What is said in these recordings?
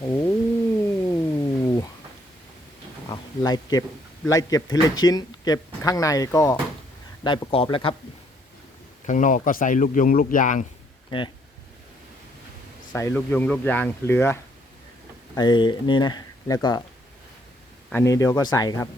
โอ้เอาไล่เก็บไล่เก็บทีละชิ้น เก็บข้างในก็ได้ประกอบแล้วครับ ข้างนอกก็ใส่ลูกยงลูกยางไงใส่ลูกยงลูกยางเหลือไอ้นี่นะ แล้วก็อันนี้เดี๋ยวก็ใส่ครับ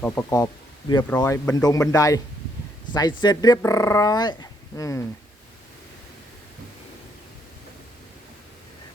ก็ประกอบเรียบร้อยบันดงบันได ใส่เสร็จเรียบร้อย อืม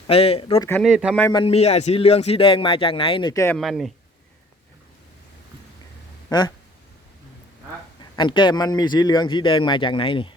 ไอ้รถคันนี้ทำไมมันมีอะสีเหลืองสีแดงมาจากไหนนี่แก้มมันนี่ฮะอันแก้มมันมีสีเหลืองสีแดงมาจากไหนนี่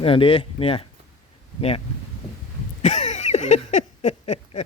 เนี่ยดิเนี่ยเนี่ย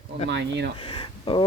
โอ้มาอย่างงี้เนาะโอ้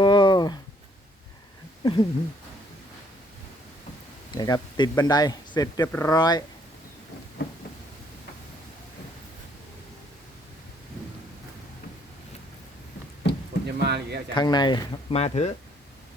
นี่ครับติดบันไดเสร็จเรียบร้อย ฝนจะมา อีกแล้วจ้ะข้างในมาเถอะ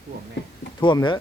ท่วมแน่ท่วมเถอะ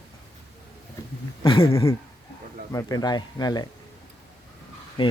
รถเรามันเป็นไรนั่นแหละ นี่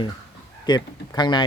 เก็บข้างใน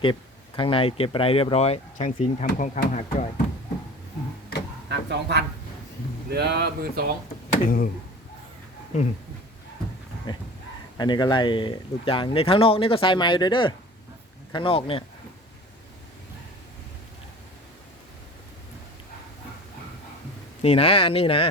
เก็บข้างใน เก็บอะไรเรียบร้อย ช่างสิงห์ทำของเขาหักจ่อย หักสองพันเหลือหมื่นสองอันนี้ก็ไล่ลูกจางในข้างนอกนี่ก็ใส่ใหม่เลยเด้อข้างนอกเนี่ย นี่นะ อันนี้นะ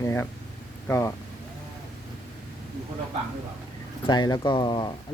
นี่ครับ ก็ใส่แล้วก็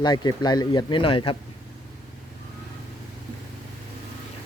ไล่เก็บรายละเอียดนิดหน่อยครับ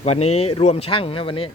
วันนี้รวมช่างนะวันนี้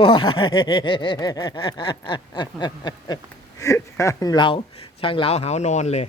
ว้ายช่างเหลาช่างเหลาหาวนอนเลย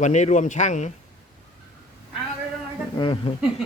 วันนี้รวมช่างอ้าวเลยเลยครับอืม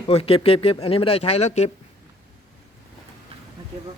โอ้ยเก็บเก็บเก็บอันนี้ไม่ได้ใช้แล้วเก็บมาเก็บไว้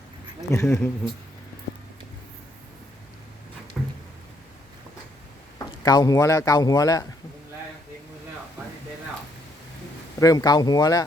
เกาหัวแล้ว เกาหัวแล้ว มึนแล้วเองมึนแล้วไปไม่เป็นแล้วเริ่มเกาหัวแล้ว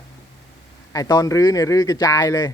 ไอตอนรื้อเนี่ยรื้อกระจายเลย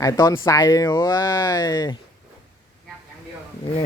ไอตอนใส่เนี่ยโอ้ยงัดอย่างเดียว นี่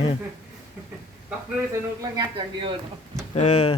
ตักเลยสนุกแล้วงัดอย่างเดียวเออ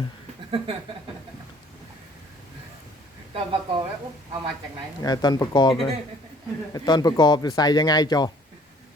ตอนประกอบแล้วอุ๊บเอามาจากไหนไอตอนประกอบเลยไอตอนประกอบใส่ยังไงจอ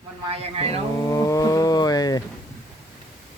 มันมายังไงโอเนาะ้ย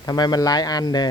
ทำไมมันหลายอันเด้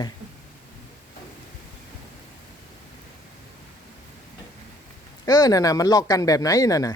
เออน่ะน่ะมันลอกกันแบบไหนน่ะน่ะ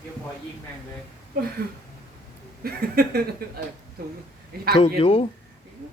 เดี๋ยวพอยิงแม่งเลยเออถูก ถูกอยู่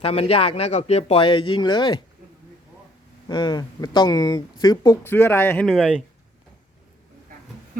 ถ้ามันยากนะก็เกียร์ปล่อยยิงเลย เออไม่ต้องซื้อปุ๊กซื้ออะไรให้เหนื่อย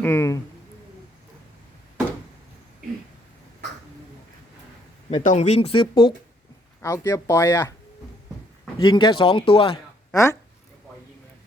อืม ไม่ต้องวิ่งซื้อปุ๊ก เอาเกียร์ปล่อยอะยิงแค่สองตัวฮะ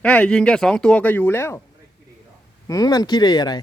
ใช่ยิงแค่สองตัวก็อยู่แล้วอืมมันขี้เรอะไร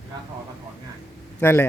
เวลาถอดก็ถอดง่าย นั่นแหละ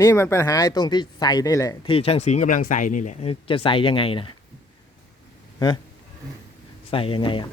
นี่มันปัญหาตรงที่ใส่นี่แหละ ที่ช่างสิงห์กำลังใส่นี่แหละ จะใส่ยังไงนะฮะใส่ยังไงอะ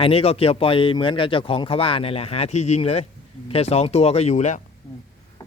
อันนี้ก็เกี่ยวปล่อยเหมือนกับเจ้าของเขาว่านั่นแหละ หาที่ยิงเลย แค่สองตัวก็อยู่แล้ว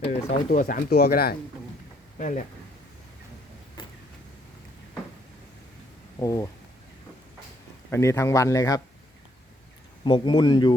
เออสองตัวสามตัวก็ได้นั่นแหละ โอ้วันนี้ทั้งวันเลยครับ หมกมุ่นอยู่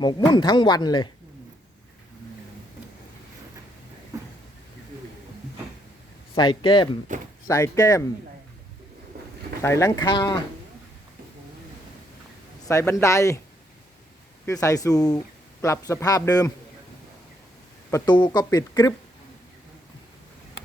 หมกมุ่นทั้งวันเลย ใส่แก้ม ใส่แก้ม ใส่หลังคา ใส่บันได คือใส่สู่กลับสภาพเดิม ประตูก็ปิดกริบ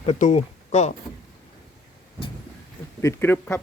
ประตูก็ปิดกริบครับ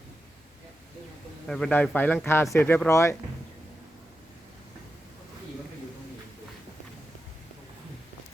ใส่บันไดไฟหลังคาเสร็จเรียบร้อย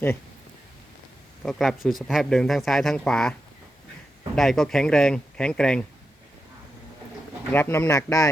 นี่ก็กลับสู่สภาพเดิมทั้งซ้ายทั้งขวา ได้ก็แข็งแรง แข็งแกร่ง รับน้ำหนักได้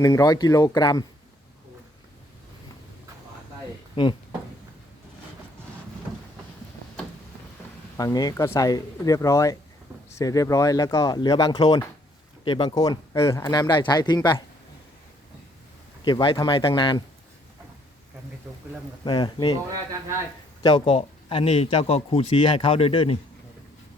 หนึ่งร้อยกิโลกรัมฝั่งนี้ก็ใส่เรียบร้อย เสร็จเรียบร้อยแล้วก็เหลือบางโคลน เก็บบางโคลน เอออนน้ำได้ใช้ทิ้งไป เก็บไว้ทำไมตั้งนาน เริ่มกันเออนี่โอ้อาจารย์ชายเจ้าก็อันนี้เจ้าก็ขูดสีให้เขาด้วยเด้อนี่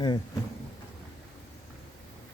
เออ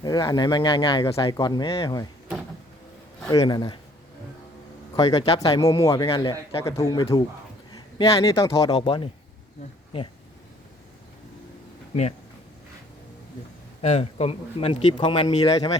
เออ อันไหนมันง่ายๆก็ใส่ก่อนแม่ห่อย เออน่ะนะคอยก็จับใส่มั่วๆไปงั้นแหละจักกระทุงไม่ถูก เนี่ยอันนี้ต้องถอดออกบอสนี่ เนี่ย เนี่ย เออ ก็มันกิบของมันมีแล้วใช่ไหม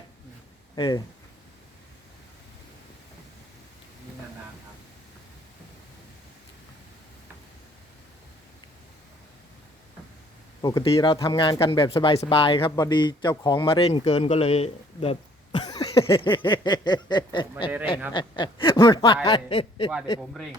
เออ นี่นานๆครับ ปกติเราทำงานกันแบบสบายๆครับพอดีเจ้าของมาเร่งเกินก็เลยแบบไม่ได้เร่งครับมันว่าใช่ว่าแต่ผมเร่ง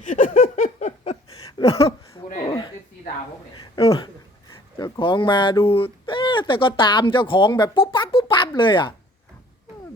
กูได้ที่ซีดาผมเนี่ยเออเจ้าของมาดูแต่แต่ก็ตามเจ้าของแบบปุ๊บปั๊บปุ๊บปั๊บเลยอะ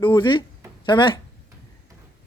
ดูสิใช่ไหม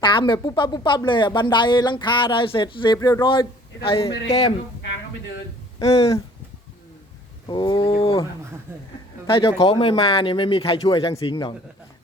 ตามแบบปุ๊บปั๊บปุ๊บปั๊บเลยอะบันไดหลังคาได้เสร็จเรียบเรียบร้อยไอ้แก้ม งานเขาไม่เดิน เออ โอ้ถ้าเจ้าของไม่มาเนี่ยไม่มีใครช่วยช่างสิงห์หรอก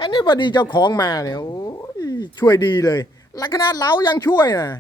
อันนี้พอดีเจ้าของมาเนี่ยโอ้ยช่วยดีเลยลักขนาดเรายังช่วยนะ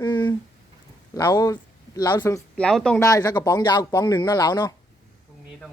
อืมเราเราเราต้องได้สักกระป๋องยาวกระป๋องหนึ่งนะเราเนาะพรุ่งนี้ต้อง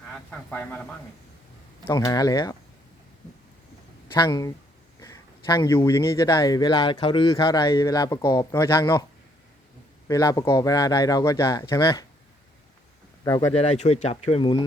หาช่างไฟมาละมั้งเนี่ยต้องหาแล้ว ช่างช่างอยู่อย่างนี้จะได้ เวลาเขารื้อเขาอะไร เวลาประกอบเนาะช่างเนาะเวลาประกอบเวลาใดเราก็จะใช่ไหม เราก็จะได้ช่วยจับช่วยหมุน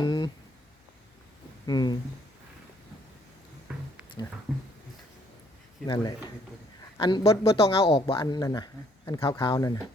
อืมนั่นแหละ อันบดบดต้องเอาออกบ่อันนั่นน่ะ อันขาวๆนั่นน่ะ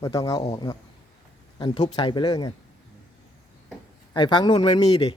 บดต้องเอาออกเนาะอันทุบใส่ไปเลยไงไอ้ฟังนู่นไม่มีดิ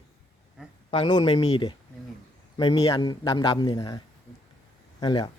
ฟังนู่นไม่มีดิไม่มีไม่มีอันดำๆนี่นะนั่นแหละ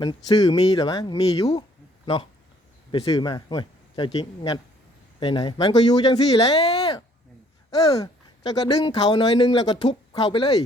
มันซื้อมีหรือมั้งมีอยู่เนาะไปซื้อมาโอ้ยเจ้าจริงงัด ไปไหน มันก็อยู่จังสี่แหล้ว เออเจะก็ดึงเข่าหน่อยนึงแล้วก็ทุบเข่าไปเลย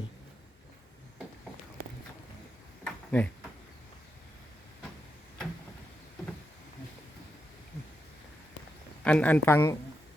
นี่อันอันฟัง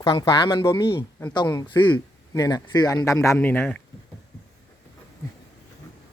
ฟังฝามันบ่มีมันต้องซื้อเนี่ยนะซื้ออันดำๆนี่นะ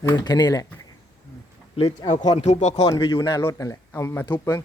เออแค่นี้แหละ หรือเอาคอนทุบเอาคอนก็อยู่หน้ารถนั่นแหละเอามาทุบเบิ้ง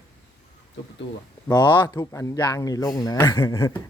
ตัวประตูอะ บอทุบอันยางนี่ลงนะ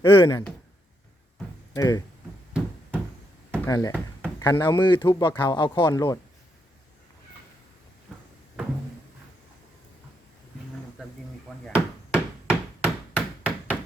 เออนั่น เออ นั่นแหละ คันเอามือทุบบ่เขาเอาค้อนโลดมันตามจริงมีคนอยาก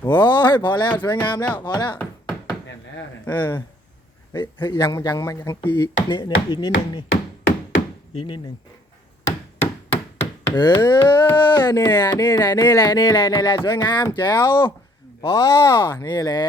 โอ้ยพอแล้วสวยงามแล้ว พอแล้วแน่นแล้วเนี่ยเออเฮ้ยเฮ้ยยังยังมันยังอีกนี่เนี่ยอีกนิดนึงนี่อีกนิดนึง เออ นี่แหละ นี่แหละ นี่แหละ นี่แหละ นี่แหละ สวยงามแจ๋วพอนี่แหละ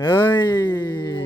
เฮ้ย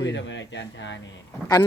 อุ้ยทำไมอาจารย์ชายนี่อัน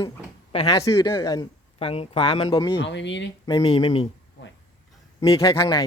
ไปหาซื้อเด้ออันฝั่งขวามันบ่มี เอาไม่มีนี่ ไม่มีไม่มี โอ้ย มีแค่ข้างใน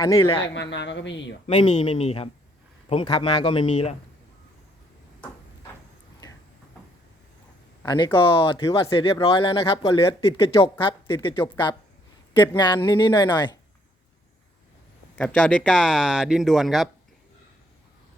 อันนี้แหละ แรกมันมามันก็ไม่มีอยู่ไม่มีไม่มีครับ ผมขับมาก็ไม่มีแล้ว อันนี้ก็ถือว่าเสร็จเรียบร้อยแล้วนะครับ ก็เหลือติดกระจกครับ ติดกระจกกับ เก็บงานนิดๆหน่อยๆ กับเจ้าเดก้าดินด่วนครับ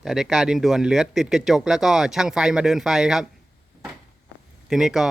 เจ้าเดก้าดินด่วนเหลือติดกระจกแล้วก็ช่างไฟมาเดินไฟครับ ทีนี้ก็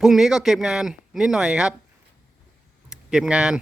พรุ่งนี้ก็เก็บงานนิดหน่อยครับ เก็บงาน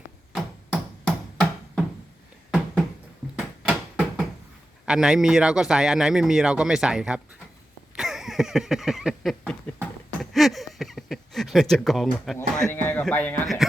อันไหนมีเราก็ใส่อันไหนไม่มีเราก็ไม่ใส่ครับเลยจะกองมาหัวไปยังไงก็ไปอย่างนั้นแหละ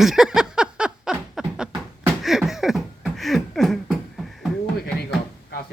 อุ้ยแค่นี้ก็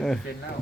เอาสิบเปอร์เซ็นแล้ว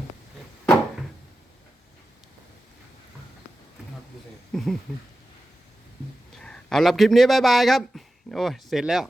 เอารับคลิปนี้บายบายครับ โอ้ยเสร็จแล้ว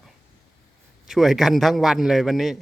ช่วยกันทั้งวันเลยวันนี้